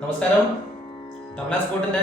നമസ്കാരം. തബ്ല സ്പോർട്ടിന്റെ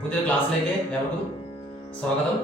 പുതിയ ക്ലാസ്സിലേക്ക് എല്ലാവർക്കും സ്വാഗതം.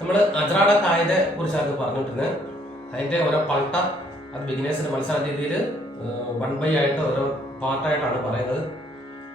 നമ്മൾ അജ്രാട കായതെ കുറിച്ചാണ് പറഞ്ഞിട്ടുള്ളത് അതിന്റെ ഓരോ പൾട്ട അത് ബിഗിനേഴ്സിന്റെ മത്സര രീതിയിൽ വൺ ബൈ ആയിട്ട് ഓരോ പാർട്ടായിട്ടാണ് പറയുന്നത്.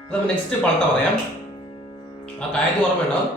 അത് നെക്സ്റ്റ് പൾട്ട പറയാം. ആ കായത് ഓർമ്മയുണ്ടാവും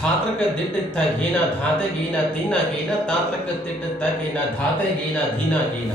ധാത്രക്ക് ദിട്ട് ത ഗീന ധാത ഗീന തീന ഗീന താത്രക്ക് തിട്ട് ത ഗീന ധാത ഗീന ധീന ഗീന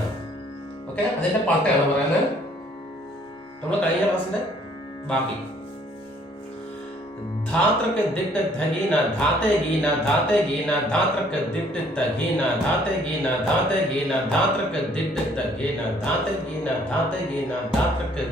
ഓക്കെ? അതിന്റെ പറയുന്നത്. നമ്മൾ കഴിഞ്ഞ ക്ലാസ്സിന്റെ ബാക്കി ധാത്രക്ക് ദിട്ട് ധഗീന ധാത്തെ ഗീന ധാത്തെ ഗീന ധാത്രക്ക് ദിട്ട് തഗീന ധാത്തെ ഗീന ധാത്തെ ഗീന ധാത്രക്ക് ദിട്ട് തഗീന ധാത്തെ ഗീന ധാത്തെ ഗീന ധാത്രക്ക്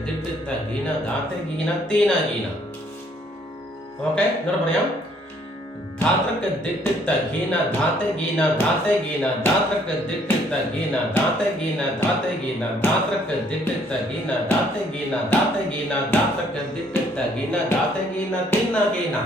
ദിട്ട് തഗീന ധാത്തെ ഗീന തീന ഗീന ഓക്കെ എന്നോട് പറയാം ധാത്രക്ക് ദിട്ട് തഗീന ധാത്തെ ഗീന ധാത്തെ ഗീന ധാത്രക്ക് ദിട്ട് തഗീന ധാത്തെ ഗീന ധാത്തെ ഗീന ധാത്രക്ക് ദിട്ട് തഗീന ധാത്തെ ഗീന ധാത്തെ ഗീന ധാത്രക്ക് ദിട്ട് തഗീന ധാത്തെ ഗീന തിന്ന ഗീന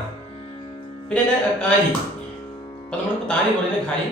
പിന്നെ ഇതിന്റെ കാരി അപ്പൊ നമ്മളിപ്പോ താലി പറയുന്ന കാരി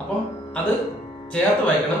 അപ്പം അത് ചേർത്ത് വായിക്കണം.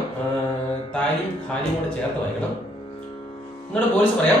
താലിയും ഖാലിയും കൂടെ ചേർത്ത് വായിക്കണം. നിങ്ങളുടെ പോലീസ് പറയാം.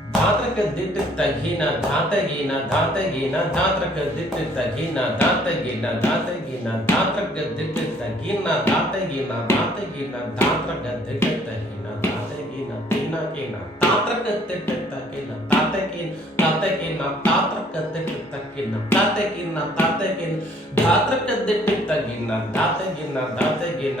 ಧಾತಕ ದಿಟ್ಟ ತಗಿನ ಧಾತಗಿನ ಧಾತಗಿನ ಧಾತಕ ದಿಟ್ಟ ತಗಿನ ಧಾತಗಿನ ಧಾತಗಿನ ಧಾತಕ ದಿಟ್ಟ ತಗಿನ ಧಾತಗಿನ ಧಾತಗಿನ ಧಾತಕ ದಿಟ್ಟ ತಗಿನ ಧಾತಗಿನ ತಿನ್ನಕಿನ ತಾತ್ರಕ ದಿಟ್ಟ ತಗಿನ ತಾತಕಿನ ತಾತಕಿನ ತಾತ್ರಕ ದಿಟ್ಟ ತಗಿನ ತಾತಕಿನ ತಾತಕಿನ ಧಾತಕ ದಿಟ್ಟ ತಗಿನ ಧಾತಗಿನ ಧಾತಗಿನ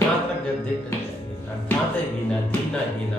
ಧಾತಕ ದಿಟ್ಟ ತಗಿನ ಧಾತಗಿನ ತಿನ್ನಗಿನ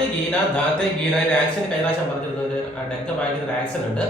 ധാത്തെ ഗീന ധാത്തെ ഗീന അതിന്റെ ആക്ഷൻ പ്രാവശ്യം പറഞ്ഞിരുന്നത് ആ ഡെക്ക ഒരു ആക്ഷൻ ഉണ്ട്.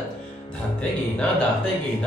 ധാത്തെ ഗീന ധാത്തെ ഗീന.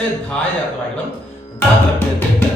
നെക്സ്റ്റ് ധായ ചേർത്ത് വായിക്കണം ധാത്രക്ക് ദിട്ട്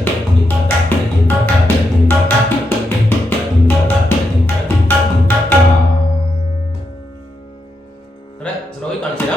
തകീന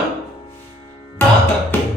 ധാത്തെ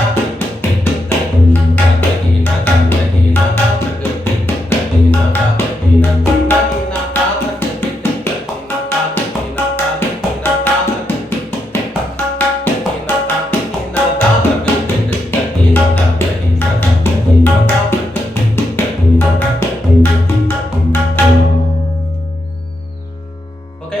ഓക്കെ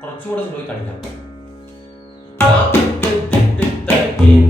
കുറച്ചുകൂടെ സ്ലോയി ഗീന.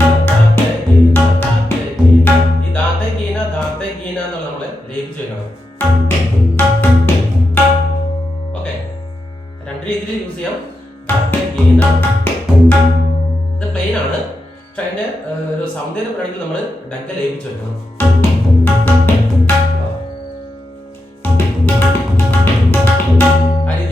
ഈ ധാത്തെ ഗീന ധാത്തെ ഗീന എന്നുള്ള നമ്മൾ ലയിപ്പിച്ച് വെക്കണം. ഓക്കെ രണ്ട് രീതിയിൽ യൂസ് ചെയ്യാം. ധാത്തെ ഗീന. ഇത് പ്ലെയിൻ ആണ്. പക്ഷെ അതിന്റെ ഒരു സൗന്ദര്യം വേണമെങ്കിൽ നമ്മൾ ഡക്ക ലയിപ്പിച്ച് വെക്കണം.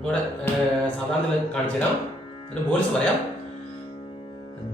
ഇവിടെ സാധാരണ കാണിച്ചു തരാം ഇതിന്റെ ബോൾസ് പറയാം.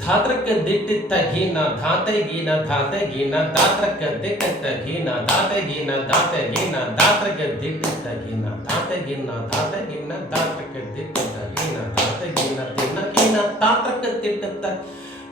ಧಾತ್ರಕ್ಕೆ ದಿಟ್ಟಿತ್ತ ಗೀನ ಧಾತೆ ಗೀನ ಧಾತೆ ಗೀನ ಧಾತ್ರಕ್ಕೆ ದಿಟ್ಟಿತ್ತ ಗೀನ ಧಾತೆ ಗೀನ ಧಾತೆ ಗೀನ ಧಾತ್ರಕ್ಕೆ ದಿಟ್ಟಿತ್ತ ಗೀನ ಧಾತೆ ಗೀನ ಧಾತೆ ಗೀನ ಧಾತ್ರಕ್ಕೆ ದಿಟ್ಟಿತ್ತ ಗೀನ ಧಾತೆ ಗೀನ ದಿನ ಗೀನ ತಾತ್ರಕ್ಕೆ ದಿಟ್ಟಿತ್ತ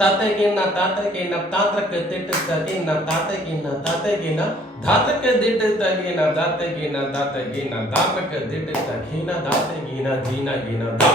ತಾತೆಗಿನ್ನ ತಾತೆಗಿನ್ನ ತಾತ್ರಕ್ಕೆ ದಿಟ್ಟಿತ್ತಗಿನ್ನ ತಾತೆಗಿನ್ನ ತಾತೆಗಿನ್ನ ಧಾತಕ್ಕೆ ದಿಟ್ಟಿತ್ತಗಿನ ದಾತೆಗಿನ ದಾತೆಗಿನ ದಾತಕ್ಕೆ ದಿಟ್ಟಿತ್ತಗಿನ ದಾತೆಗಿನ ದೀನಗಿನ ದಾ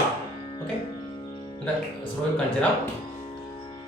ಓಕೆ ಕಂಚರ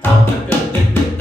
I'm the Tapi penting.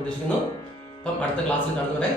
പ്രതീക്ഷിക്കുന്നു അപ്പം അടുത്ത ക്ലാസ്സിൽ കാണുന്നവരെ